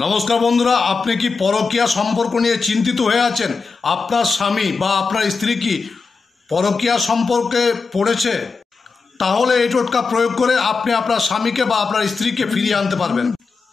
নমস্কার বন্ধুরা, আপনি কি পরকীয়া সম্পর্ক নিয়ে চিন্তিত হয়ে আছেন? আপনার স্বামী বা আপনার স্ত্রী কি পরকীয়া সম্পর্কে পড়েছে? তাহলে এই টোটকা প্রয়োগ করে আপনি আপনার স্বামীকে বা আপনার স্ত্রীকে ফিরিয়ে আনতে পারবেন।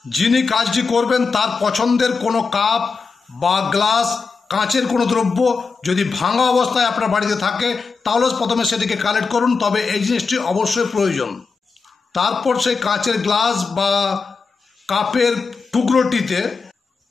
যিনি কাজটি করবেন, তার পছন্দের কোনো কাপ বা গ্লাস, কাঁচের কোনো দ্রব্য যদি ভাঙা অবস্থায় আপনার বাড়িতে থাকে, তাহলে প্রথমে সেটিকে কালেক্ট করুন, তবে এই জিনিসটি অবশ্যই প্রয়োজন। তারপর সেই কাঁচের গ্লাস বা কাপের টুকরোটিতে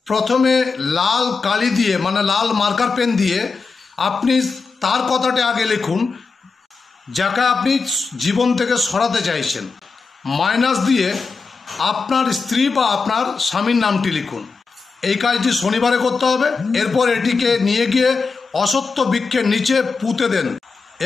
প্রথমে লাল কালি দিয়ে মানে লাল মার্কার পেন দিয়ে আপনি তার কথাটি আগে লিখুন, যাকে আপনি জীবন থেকে সরাতে চাইছেন। মাইনাস দিয়ে আপনার স্ত্রী বা আপনার স্বামীর নামটি লিখুন। এই কাজটি শনিবারে করতে হবে। এরপর এটিকে নিয়ে গিয়ে অসত্য বৃক্ষের নিচে পুঁতে দেন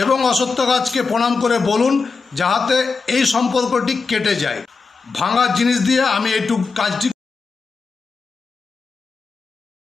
এবং অসত্য গাছকে প্রণাম করে বলুন, যাহাতে এই সম্পর্কটি কেটে যায়। ভাঙা জিনিস দিয়ে আমি একটু কাজটি